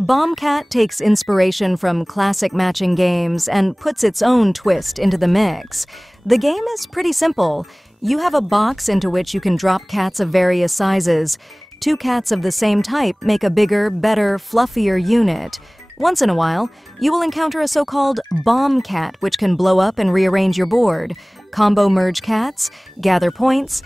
Bomb Cat takes inspiration from classic matching games and puts its own twist into the mix. The game is pretty simple. You have a box into which you can drop cats of various sizes. Two cats of the same type make a bigger, better, fluffier unit. Once in a while, you will encounter a so-called bomb cat which can blow up and rearrange your board. Combo merge cats, gather points,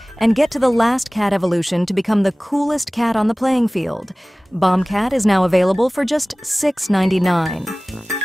and get to the last cat evolution to become the coolest cat on the playing field. Bomb cat is now available for just $6.99.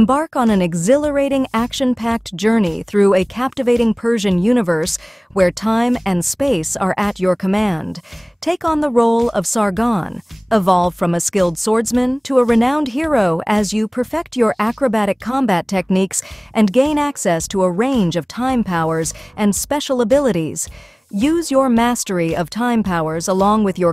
Embark on an exhilarating, action packed journey through a captivating Persian universe where time and space are at your command. Take on the role of Sargon. Evolve from a skilled swordsman to a renowned hero as you perfect your acrobatic combat techniques and gain access to a range of time powers and special abilities. Use your mastery of time powers along with your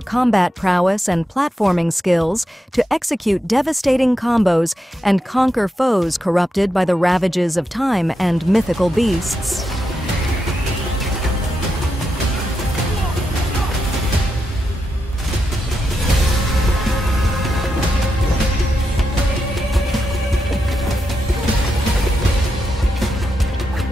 combat prowess and platforming skills to execute devastating combos and conquer foes corrupted by the ravages of time and mythical beasts.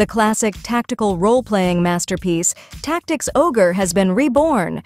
The classic tactical role-playing masterpiece, Tactics Ogre has been reborn.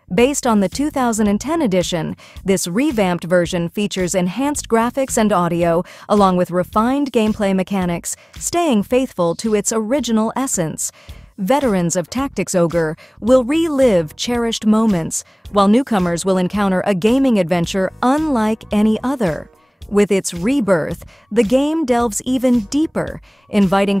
Based on the 2010 edition, this revamped version features enhanced graphics and audio, along with refined gameplay mechanics, staying faithful to its original essence. Veterans of Tactics Ogre will relive cherished moments, while newcomers will encounter a gaming adventure unlike any other. With its rebirth, the game delves even deeper, inviting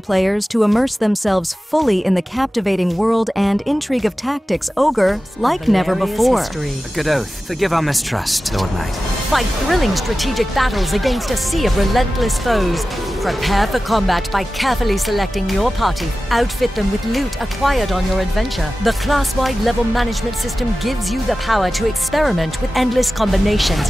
players to immerse themselves fully in the captivating world and intrigue of tactics ogre like never before. History. A good oath. Forgive our mistrust, Lord Knight. Fight thrilling strategic battles against a sea of relentless foes. Prepare for combat by carefully selecting your party. Outfit them with loot acquired on your adventure. The class-wide level management system gives you the power to experiment with endless combinations.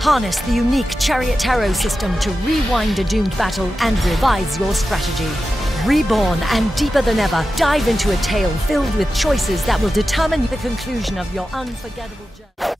Harness the unique Chariot Tarot system to rewind a doomed battle and revise your strategy. Reborn and deeper than ever, dive into a tale filled with choices that will determine the conclusion of your unforgettable journey.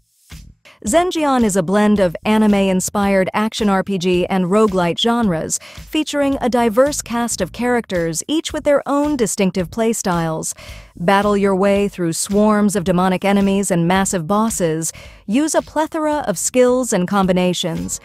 Zengeon is a blend of anime-inspired action RPG and roguelite genres, featuring a diverse cast of characters, each with their own distinctive playstyles. Battle your way through swarms of demonic enemies and massive bosses. Use a plethora of skills and combinations.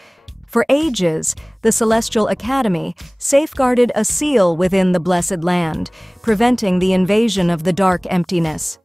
For ages, the Celestial Academy safeguarded a seal within the Blessed Land, preventing the invasion of the dark emptiness.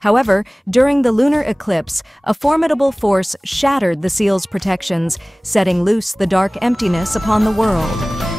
However, during the lunar eclipse, a formidable force shattered the seal's protections, setting loose the dark emptiness upon the world.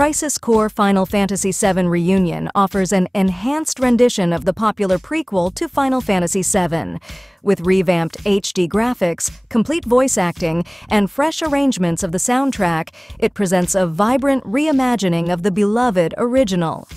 Crisis Core Final Fantasy VII Reunion offers an enhanced rendition of the popular prequel to Final Fantasy VII. With revamped HD graphics, complete voice acting, and fresh arrangements of the soundtrack, it presents a vibrant reimagining of the beloved original.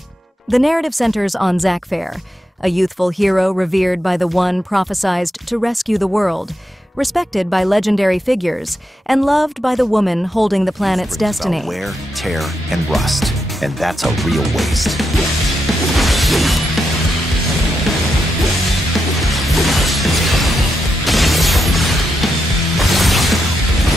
The narrative centers on Zack Fair, a youthful hero revered by the One prophesied to rescue the world respected by legendary figures, and loved by the woman holding the planet's destiny. Wear, tear, and rust. And that's a real waste.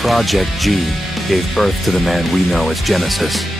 Project G gave birth to the man we know as Genesis.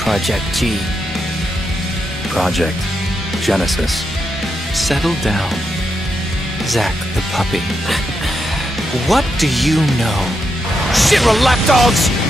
Project G. Project Genesis. Settle down. Zack the puppy. What do you know? Shit, Shinra lapdogs!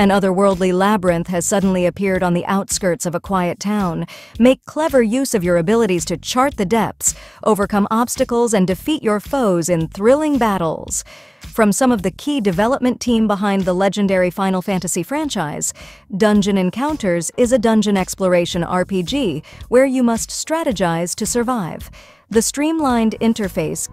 An otherworldly labyrinth has suddenly appeared on the outskirts of a quiet town. Make clever use of your abilities to chart the depths, overcome obstacles, and defeat your foes in thrilling battles. From some of the key development team behind the legendary Final Fantasy franchise, Dungeon Encounters is a dungeon exploration RPG where you must strategize to survive. The streamlined interface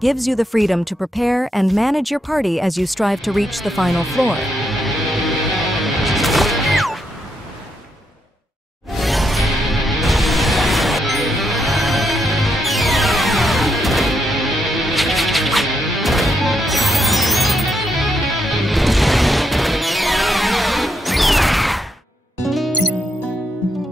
gives you the freedom to prepare and manage your party as you strive to reach the final floor.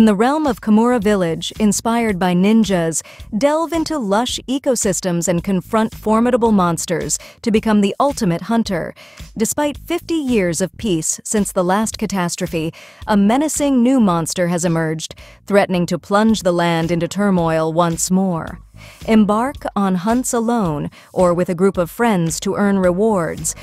In the realm of Kamura Village, inspired by ninjas, delve into lush ecosystems and confront formidable monsters to become the ultimate hunter. Despite 50 years of peace since the last catastrophe, a menacing new monster has emerged, threatening to plunge the land into turmoil once more. Embark on hunts alone or with a group of friends to earn rewards,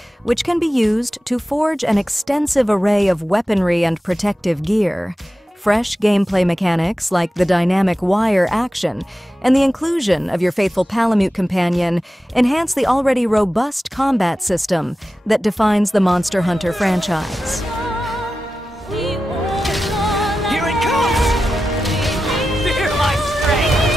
which can be used to forge an extensive array of weaponry and protective gear fresh gameplay mechanics like the dynamic wire action and the inclusion of your faithful Palamute companion enhance the already robust combat system that defines the Monster Hunter franchise.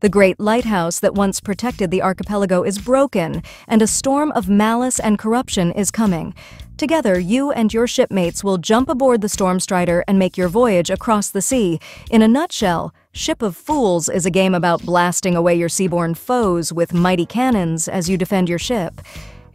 The great lighthouse that once protected the archipelago is broken, and a storm of malice and corruption is coming. Together, you and your shipmates will jump aboard the Storm Strider and make your voyage across the sea. In a nutshell, Ship of Fools is a game about blasting away your seaborne foes with mighty cannons as you defend your ship.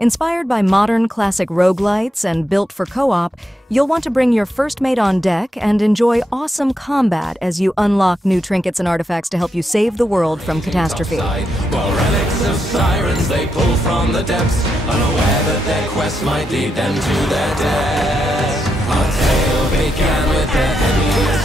Inspired by modern classic roguelites and built for co-op, you'll want to bring your first mate on deck and enjoy awesome combat as you unlock new trinkets and artifacts to help you save the world from catastrophe. While relics of sirens they pull from the depths, unaware that their quest might lead them to their death. Our tale began with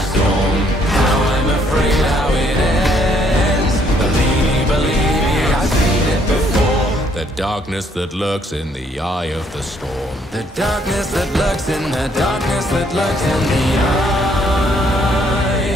storm. I'm afraid how it ends. The darkness that lurks in the eye of the storm. The darkness that lurks in the darkness that lurks in the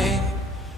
eye.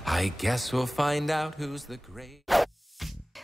I guess we'll find out who's the great.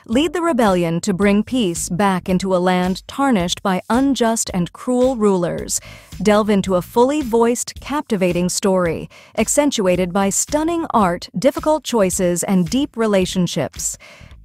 Lead the rebellion to bring peace back into a land tarnished by unjust and cruel rulers. Delve into a fully voiced, captivating story, accentuated by stunning art, difficult choices, and deep relationships.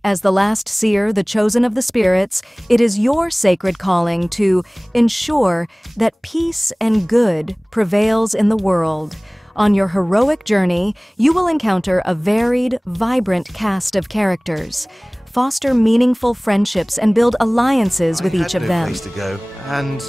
As the last seer, the chosen of the spirits, it is your sacred calling to ensure that peace and good prevails in the world. On your heroic journey, you will encounter a varied, vibrant cast of characters. Foster meaningful friendships and build alliances with I each had of no them. place to go, and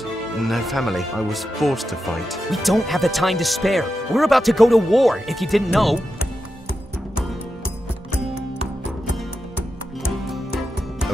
no family. I was forced to fight. We don't have the time to spare. We're about to go to war, if you didn't know.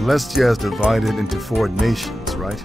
Alestia is divided into four nations, right?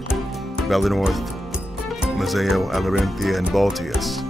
Bellenorth, Mazeo, Alarenthia, and Baltius.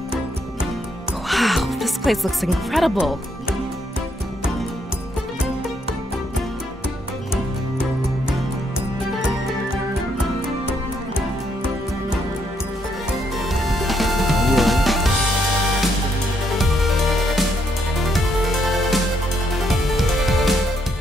Wow, this place looks incredible.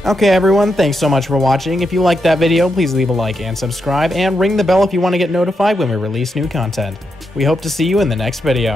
Okay, everyone, thanks so much for watching. If you liked that video, please leave a like and subscribe, and ring the bell if you want to get notified when we release new content. We hope to see you in the next video.